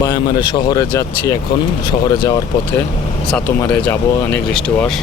বায়ামারে শহরে যাচ্ছি এখন। শহরে যাওয়ার পথে সাতোমারে যাব, অনেক বৃষ্টিবাস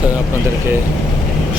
তো আপনাদেরকে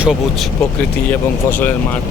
সবুজ প্রকৃতি এবং ফসলের মাঠ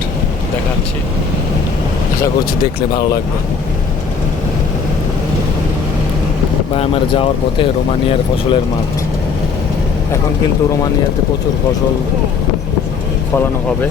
দেখাচ্ছি। আশা করছি দেখলে ভালো লাগবে। বায়ামারে যাওয়ার পথে রোমানিয়ার ফসলের মাঠ। এখন কিন্তু রোমানিয়াতে প্রচুর ফসল ফলানো হবে।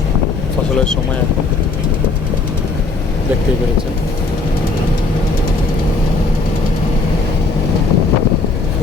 ফসলের সময় এখন দেখতেই পেরেছেন।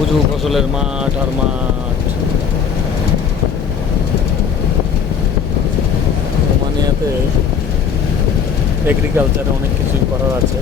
প্রচুর ফসলের মাঠ আর মাঠ। রোমানিয়াতে এগ্রিকালচারে অনেক কিছুই করার আছে।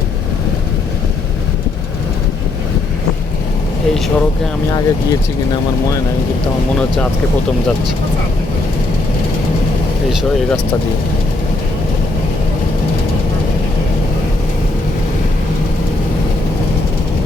এই সড়কে আমি আগে গিয়েছি কিনা আমার মনে নাই, কিন্তু আমার মনে হচ্ছে আজকে প্রথম যাচ্ছি। এই এই রাস্তা দিয়ে।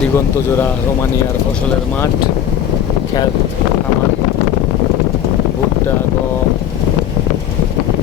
দিগন্ত জোড়া রোমানিয়ার ফসলের মাঠ। খ্যাত আমার। ভুট্টা, গম,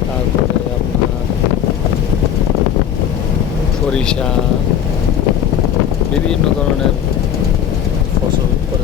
তারপরে আপনার সরিষা, বিভিন্ন ধরনের ফসল।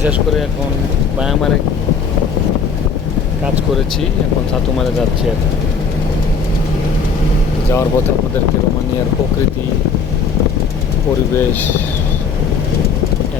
ডিউটি শেষ করে এখন বায়ামারে কাজ করেছি, এখন সাতুমারে যাচ্ছি কি। যাওয়ার পথে আমাদেরকে রোমানিয়ার প্রকৃতি, পরিবেশ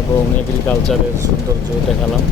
এবং এগ্রিকালচারের সৌন্দর্য দেখালাম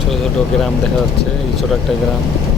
ছোটো ছোটো গ্রাম দেখা যাচ্ছে, এই ছোটো একটা গ্রাম